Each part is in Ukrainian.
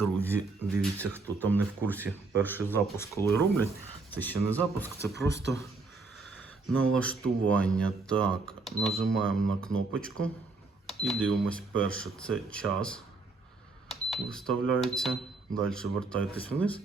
друзі, дивіться, хто там не в курсі. Перший запуск, коли роблять. Це ще не запуск, це просто налаштування. Так, нажимаємо на кнопочку і дивимось. Перше це час. Виставляється. Далі вертаєтесь вниз.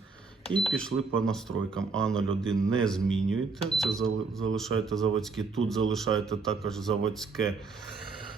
І пішли по настройкам. А01 не змінюєте. Це залишаєте заводське. Тут залишаєте також заводське.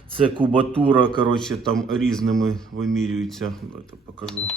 Це кубатура, коротше, там різними вимірюється. Давайте покажу.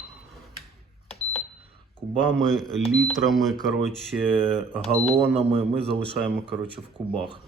Кубами, літрами, коротше, галонами. Ми залишаємо коротше, в кубах.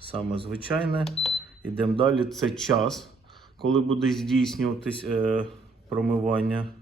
Саме звичайне. Йдемо далі. Це час, коли буде здійснюватись е, промивання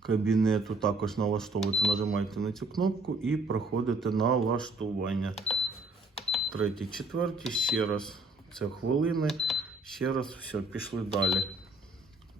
кабінету. Також налаштовувати. Нажимаєте на цю кнопку і проходите налаштування. Третій, четвертий, ще раз. Це хвилини. Ще раз, все, пішли далі.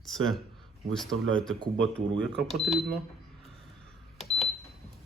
Це виставляєте кубатуру, яка потрібна.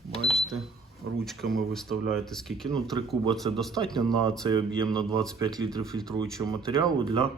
Бачите, ручками виставляєте скільки. Ну, 3 куба це достатньо на цей об'єм на 25 літрів фільтруючого матеріалу для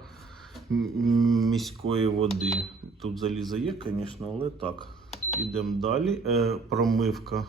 міської води. Тут залізо є, звісно, але так. Ідемо далі. Е, промивка.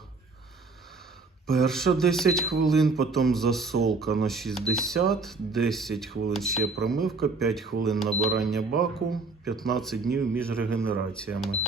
Перша 10 хвилин, потім засолка на 60, 10 хвилин ще промивка, 5 хвилин набирання баку, 15 днів між регенераціями.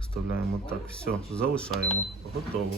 Вставляємо так, все, залишаємо. Готово.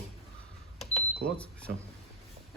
Клац, все.